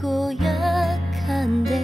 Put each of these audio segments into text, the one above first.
작고 약한데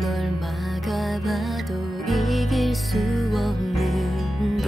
널 막아봐도 이길 수 없는데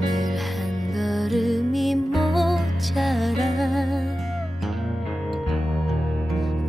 늘 한 걸음이 모자라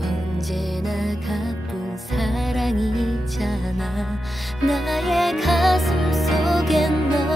언제나 가쁜 사랑이잖아 나의 가슴 속엔 너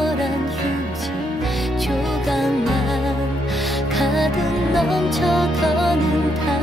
넘쳐더는 다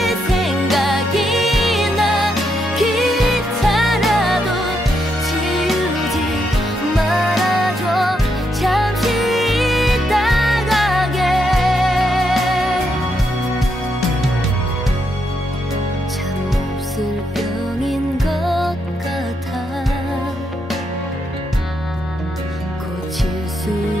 s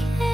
again.